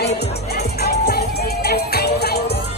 pipe.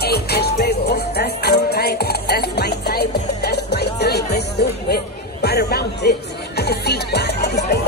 Eight inch baby, that's my type. That's my type. That's my type. Let's do it. Right around this, I can see why I can stay.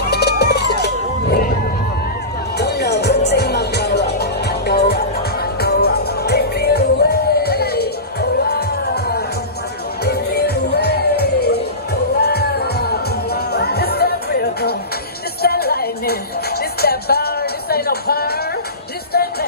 This that lightning, this that fire, this ain't no fire.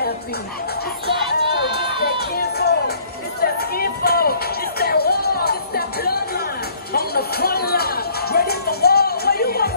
That nappy. This that herb. This that kinfolk. This that skinfolk. This that wall. This that bloodline. On the front line. Ready for war. Where you? Get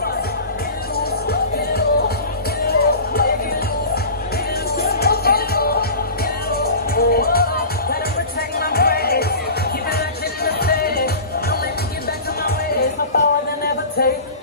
loose,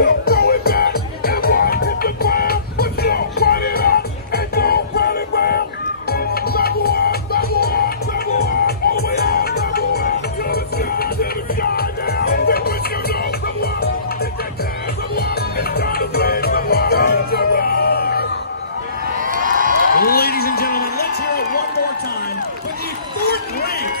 more time for the fourth ranked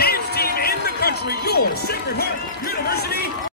dance team in the country, your Sacred Heart University